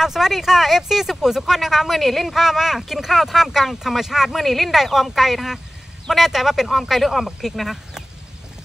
ราบสวัสดีค่ะเอฟซีสุขุมสุขคนนะคะเมื่อนี้ลิ้นผ้ามากินข้าวท่ามกลางธรรมชาติเมื่อนี้ลิ้นไดออมไก่นะคะไม่แน่ใจว่าเป็นออมไก่หรือออมบักพริกนะคะ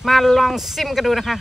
มาลองซิมกันดูนะคะ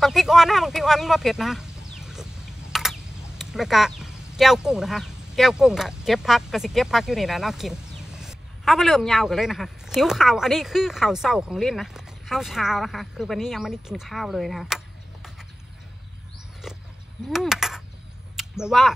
บักพริกอ่อนนะคะบักพริกอ่อนมันว่าเผ็ดนะคะแล้วก็แก้วกุ้งนะคะ แก้วกุ้งกับเก็บพักก็สิเก็บพักอยู่นี่แหละเนากินเอาไปเริ่มยาวกันเลยนะคะหิวข่าวอันนี้คือข่าวเศร้าของลิ้นนะข้าวเช้านะคะ คือวันนี้ยังไม่ได้กินข้าวเลยนะคะอืม แบบว่า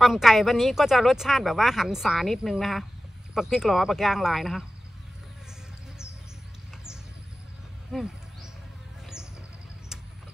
อมไก่วันนี้ก็จะรสชาติแบบว่าหันสานิดนึงนะคะ ปักพริกล้อปักย่างลายนะคะ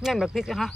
แน่นแบบพริกนะคะ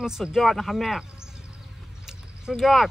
มันสุดยอดนะคะแม่ สุดยอด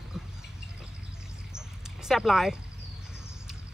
แซ่บหลาย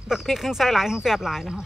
บักพริกทั้งไส้หลายทั้งแซ่บหลายนะคะ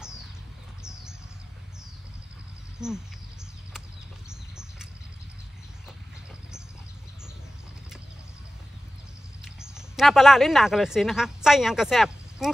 หน้าปลาร้าลิ้นหนากันเลยสินะคะไส้ยังกระแซบ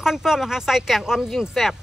คอนเฟิร์มนะคะไส้แกงออมยิ่งแซบ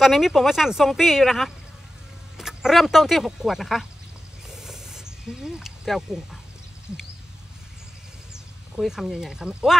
ตอนนี้มีโปรโมชั่นทรงปี้อยู่นะคะ เริ่มต้นที่หกขวดนะคะแก้วกุ้งคุยคำใหญ่ๆครับว้า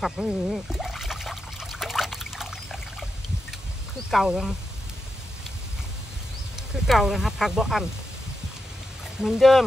ผักอย่างนี้ คือเก่าแล้วคือเก่านะคะผักบ่อันเหมือนเดิม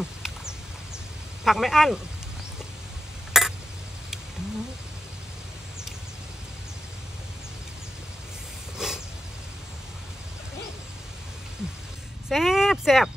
ผักไม่อั้นแซ่บแซ่บ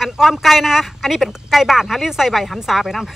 อันอ้อมไก่นะคะ อันนี้เป็นไก่บ้านฮะลิ้นใส่ใบหันซาไปน้ำ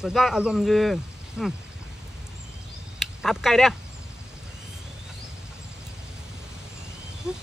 จะได้อารมณ์ดี ตับไก่เด้อ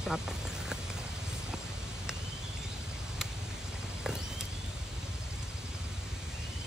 ตับ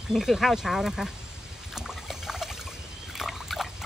อันนี้คือข้าวเช้านะคะ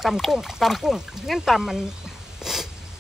ตำกุ้งตำกุ้งงั้นตำมัน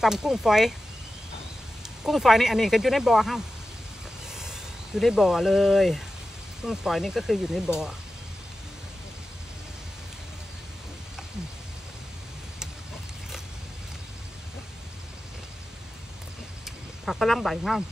ตำกุ้งฝอย กุ้งฝอยนี่อันนี้ก็อยู่ในบ่อเฮาอยู่ในบ่อเลยกุ้งฝอยนี่ก็คืออยู่ในบ่อ ผักกระลำใบงาม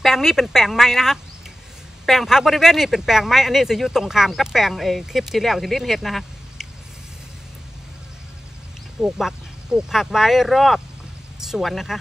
แปลงนี้เป็นแปลงไม้นะคะ แปลงพักบริเวณนี้เป็นแปลงไม้อันนี้จะอยู่ตรงข้ามกับแปลงไอ้คลิปที่แล้วที่ลิ้นเห็ดนะคะปลูกบักปลูกผักไว้รอบสวนนะคะ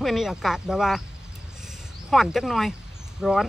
มวันนี้อากาศแบบว่าห่อนจักหน่อย ร้อน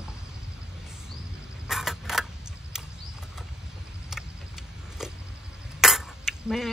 แม่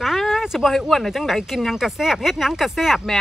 ตาจะบอกให้อ้วนเลยจังไดกินยังกระแซบเฮ็ดยังกระแซบแม่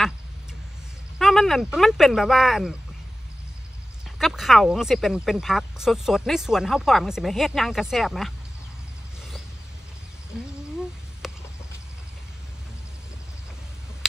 ถ้ามันอันมันเป็นแบบว่ากับเข่ามันสิเป็นเป็นพักสดๆในสวนเฮาพร้อมมันสิไปเฮ็ดยังกระแซบไหมอืม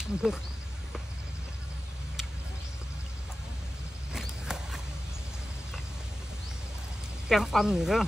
มันคือ แกงอ่อมนี่เด้อ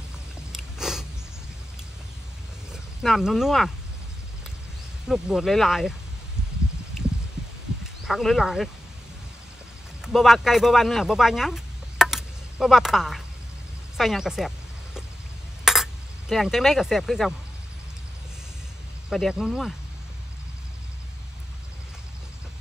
น้ำนัวๆลูกโดดหลายๆผักหลายๆบวาไก่บวาเนื้อบวายังบวาป่าใส่ยังกระแสบแกงจังได้กระแสบคือเก่าปลาแดกนัวๆ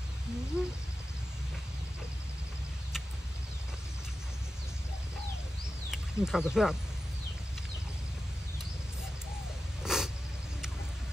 อื มันขาวกระแสบ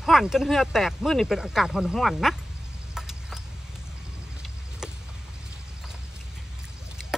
ห่อนจนเหือแตกมื้อนี่เป็นอากาศห่อนๆนะ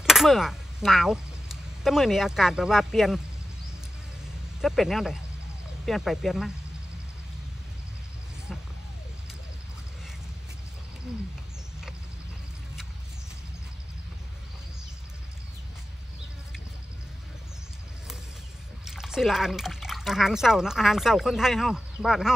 ทุกมื้ออะหนาว แต่มื้อนี้อากาศแบบว่าเปลี่ยน จะเป็นแนวใดเปลี่ยนไปเปลี่ยนมา สิละอันอาหารเศร้าเนาะอาหารเศร้าคนไทยเฮาบ้านเฮา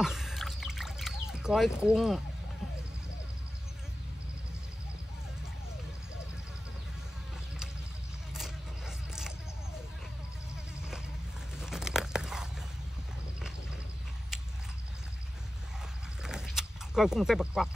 ก้อยกุ้งก้อยกุ้งใส่ปักกวัก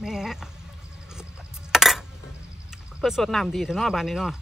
แม่เพื่อสวดน้ำดีเถอะเนาะบ้านนี้เนาะ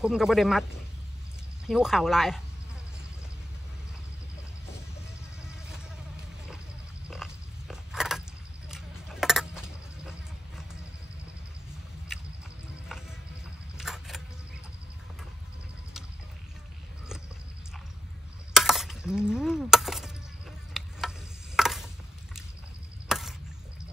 ผมกับบไดมัดหิวข่าวลาย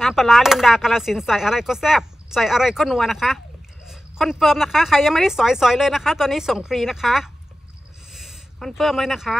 น้ำปลาร้าลินดากาฬสินธุ์ใส่อะไรก็แซ่บ ใส่อะไรก็นัวนะคะ confirm นะคะ ใครยังไม่ได้สอยสอยเลยนะคะ ตอนนี้ส่งฟรีนะคะ confirm เลยนะคะ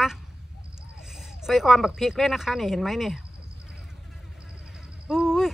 ใส่อ่อมบักพริกเลยนะคะนี่เห็นไหมนี่อุ้ย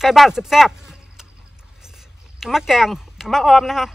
ไก่บ้านแซ่บ มาแกงมาออมนะคะ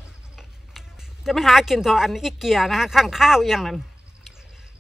จะไม่หากินทออันอีเกียนะคะข้างข้าวอหย่างนั้น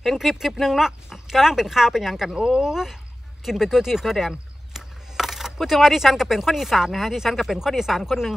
เห็นคลิปคลิปหนึ่งเนาะกำลังเป็นข้าวเป็นอย่างกัน โอ้ยกินไปทั่วที่ทั่วแดน พูดถึงว่าที่ฉันก็เป็นคนอีสานนะคะที่ฉันก็เป็นคนอีสานคนหนึ่ง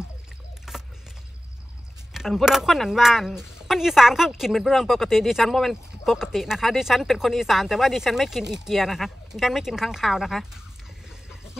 อันพูดถึงคนนั้นว่านคนอีสานเขากินเป็นเรื่องปกติดิฉันว่าเป็นปกตินะคะ ดิฉันเป็นคนอีสานแต่ว่าดิฉันไม่กินอีเกียนะคะดิฉันไม่กินข้างคาวนะคะ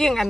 ยิ่งอัน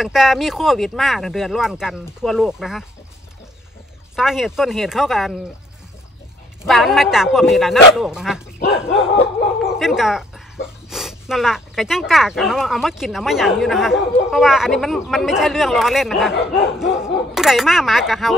ตั้งแต่มีโควิดมาเดือดร้อนกันทั่วโลกนะคะสาเหตุต้นเหตุเขากันวันมาจากพวกนี้แหละนักโลกนะคะเช่นกับนั่นละไก่จ้างกากันเอามาเอามากินเอามาอย่างอยู่นะคะ เพราะว่าอันนี้มันมันไม่ใช่เรื่องล้อเล่นนะคะ ผู้ใดมาหมากับเฮา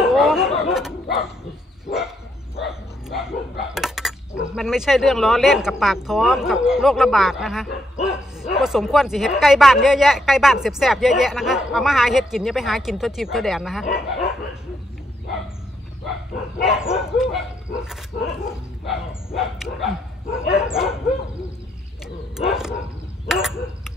มันไม่ใช่เรื่องล้อเล่นกับปากท้องกับโรคระบาดนะคะ ก็สมควรสิเห็ดใกล้บ้านเยอะแยะใกล้บ้านแสบๆเยอะแยะนะคะเอามาหาเห็ดกินอย่าไปหากินทั่วทิพย์ทั่วแดนนะคะ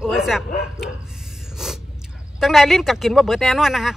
โอ้ยแซ่บจังใดลิ้นกับกินว่าเบิดแน่นอนนะคะ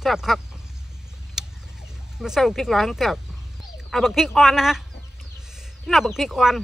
แซ่บครับไม่ใช่บักพริกร้อยทั้งแซ่บเอาบักพริกอ่อนนะคะที่น่าบักพริกอ่อน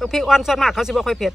บักพริกอ่อนส่วนมากเขาสิบ่ค่อยเผ็ด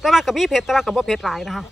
แต่ว่ากับมีเผ็ดแต่ว่ากับบ่เผ็ดหลายนะคะ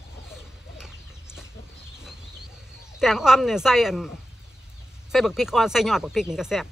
แกงอ้อมเนี่ยใส่อันใส่บักพริกอ่อนใส่ยอดบักพริกนี่ก็แซ่บ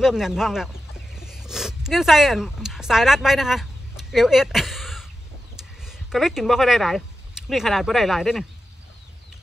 เริ่มแน่นท้องแล้วยื่นใส่สายรัดไว้นะคะเอลเอสก็เลยกินบ่ค่อยได้หลาย นี่ขนาดบ่ได้หลายด้วยเนี่ย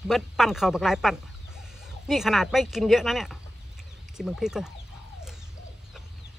เบิดปั่นเข่าบักหลายปั่นนี่ขนาดไม่กินเยอะนะเนี่ยกินบางพริกก็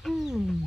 อืม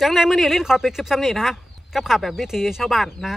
จังในมือนี้ลิ้นขอปิดคลิปซ้ำนี่นะคะกับข่าวแบบวิถีชาวบ้านนะ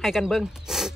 ให้กันเบิ้ง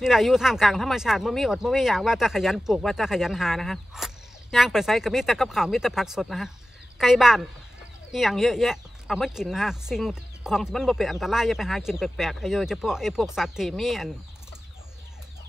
นี่แหละอยู่ท่ามกลางธรรมชาติไม่มีอดไม่มีอยากว่าจะขยันปลูกว่าจะขยันหานะคะย่างไปไซกับมีแต่กับข้าวมีแต่ผักสดนะคะใกล้บ้าน อย่างเยอะแยะ เอามากินนะคะสิ่งของที่มันบ่เป็นอันตรายอย่าไปหากินแปลกๆไอ้โดยเฉพาะไอ้พวกสัตว์ที่มีอัน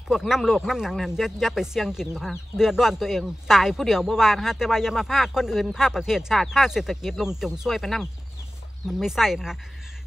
พวกน้ำโลกน้ำหยังนั่นอย่าอย่าไปเสี่ยงกินนะคะเดือดร้อนตัวเอง ตายผู้เดียวบ่วานะคะแต่ว่าอย่ามาพาคนอื่นพาประเทศชาติพาเศรษฐกิจลมจมช่วยไปนํมันไม่ใส่นะคะ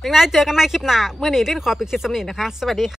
ย่างนั้นเจอกันใหม่คลิปหน้าเมื่อนี้ลิ้นขอปิดคลิปสำนีนะคะ สวัสดีค่ะ